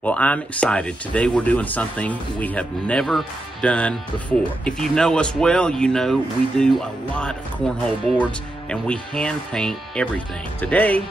Well, I'm excited. Today we're doing something we have never done before. If you know us well, you know we do a lot of cornhole boards and we hand paint everything. Today,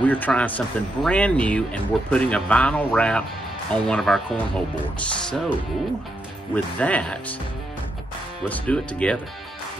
we're trying something brand new and we're putting a vinyl wrap on one of our cornhole boards. So, with that, let's do it together.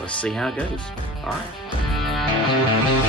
Let's see how it goes. All right.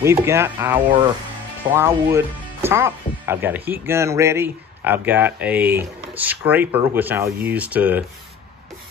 We've got our plywood top. I've got a heat gun ready. I've got a scraper, which I'll use to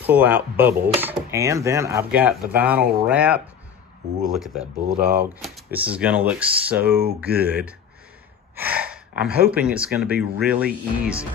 pull out bubbles. And then I've got the vinyl wrap. Ooh, look at that bulldog. This is gonna look so good. I'm hoping it's gonna be really easy.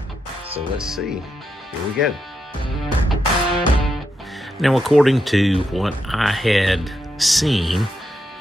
So let's see. Here we go. Now, according to what I had seen,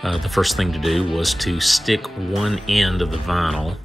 uh, the first thing to do was to stick one end of the vinyl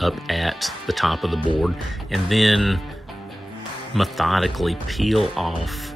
up at the top of the board and then methodically peel off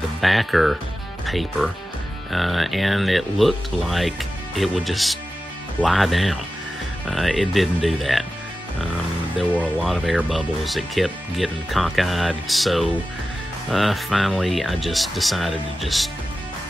the backer paper uh, and it looked like it would just lie down. Uh, it didn't do that. Um, there were a lot of air bubbles. It kept getting cockeyed. So uh, finally, I just decided to just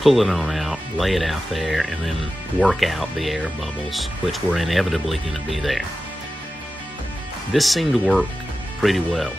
pull it on out, lay it out there, and then work out the air bubbles, which were inevitably going to be there. This seemed to work pretty well,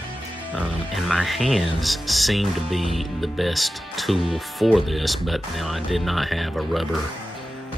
um, and my hands seemed to be the best tool for this, but now I did not have a rubber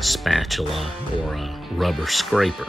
spatula or a rubber scraper.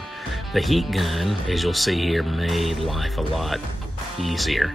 The heat gun, as you'll see here, made life a lot easier.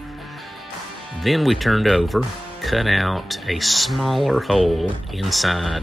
Then we turned over cut out a smaller hole inside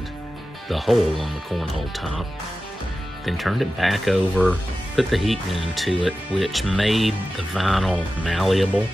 the hole on the cornhole top, then turned it back over, put the heat gun to it, which made the vinyl malleable,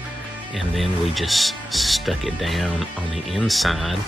and then we just stuck it down on the inside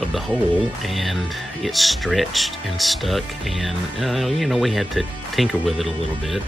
of the hole and it stretched and stuck and uh, you know we had to tinker with it a little bit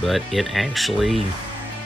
but it actually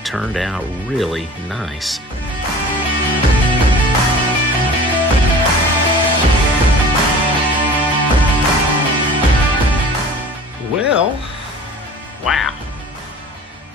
turned out really nice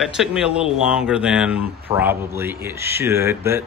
That took me a little longer than probably it should, but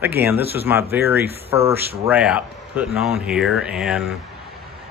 again, this was my very first wrap putting on here, and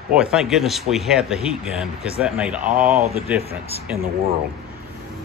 boy, thank goodness we had the heat gun because that made all the difference in the world,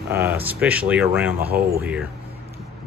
uh, especially around the hole here.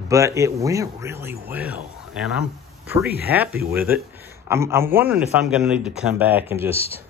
But it went really well, and I'm pretty happy with it. I'm, I'm wondering if I'm going to need to come back and just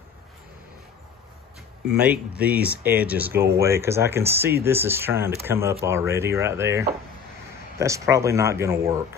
make these edges go away because I can see this is trying to come up already right there. That's probably not going to work.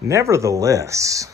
Nevertheless,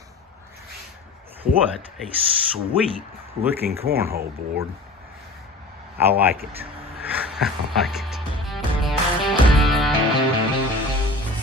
what a sweet looking cornhole board. I like it. I like it.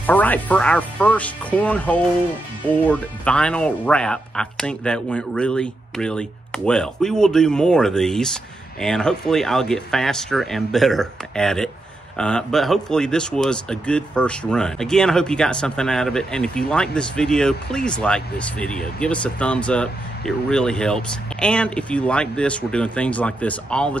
All right, for our first cornhole board vinyl wrap, I think that went really, really well. We will do more of these and hopefully I'll get faster and better at it. Uh, but hopefully this was a good first run. Again, I hope you got something out of it. And if you like this video, please like this video. Give us a thumbs up. It really helps. And if you like this, we're doing things like this all the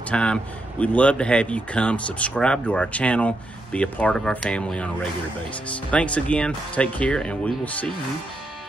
time. We'd love to have you come subscribe to our channel, be a part of our family on a regular basis. Thanks again. Take care, and we will see you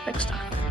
next time.